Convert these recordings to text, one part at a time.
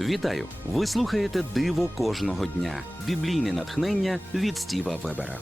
Вітаю! Ви слухаєте Диво кожного дня. Біблійне натхнення від Стіва Вебера.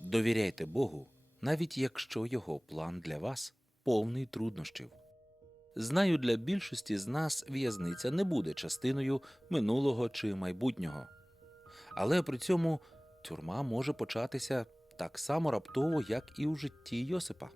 Довіряйте Богу, навіть якщо його план для вас повний труднощів. Знаю, для більшості з нас в'язниця не буде частиною минулого чи майбутнього. Але при цьому тюрма може початися так само раптово, як і у житті Йосипа.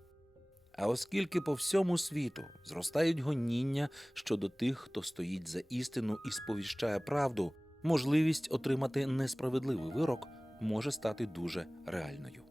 А оскільки по всьому світу зростають гоніння щодо тих, хто стоїть за істину і сповіщає правду, можливість отримати несправедливий вирок може стати дуже реальною.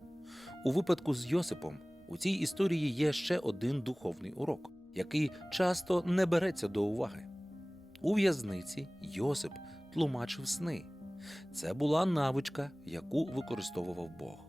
У випадку з Йосипом у цій історії є ще один духовний урок, який часто не береться до уваги. У в'язниці Йосип тлумачив сни. Це була навичка, яку використовував Бог.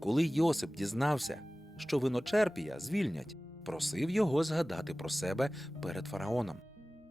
Коли Йосип дізнався, що виночерпія звільнять, просив його згадати про себе перед фараоном.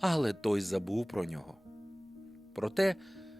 Але той забув про нього. Про те,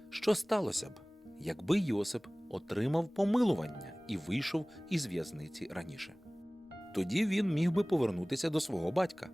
що сталося б, якби Йосип отримав помилування і вийшов із в'язниці раніше. Тоді він міг би повернутися до свого батька.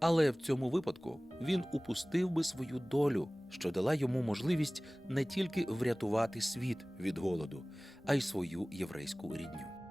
Але в цьому випадку він упустив би свою долю, що дала йому можливість не тільки врятувати світ від голоду, а й свою єврейську рідню.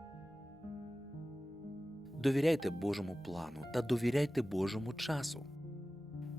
Довіряйте Божому плану та довіряйте Божому часу.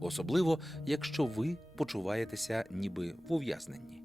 Особливо, якщо ви почуваєтеся ніби в ув'язненні.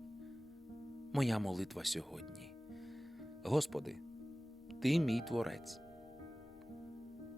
Моя молитва сьогодні. Господи, Ти мій творець.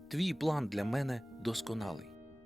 Твій план для мене досконалий.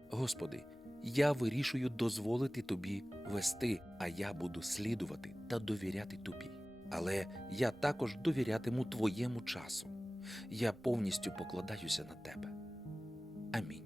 Господи, я вирішую дозволити тобі вести, а я буду слідувати та довіряти тобі. Але я також довірятиму твоєму часу. Я повністю покладаюся на тебе. Амінь.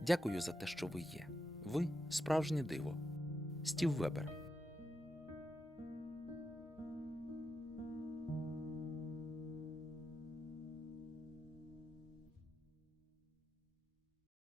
Дякую за те, що ви є. Ви справжнє диво. Стів Вебер.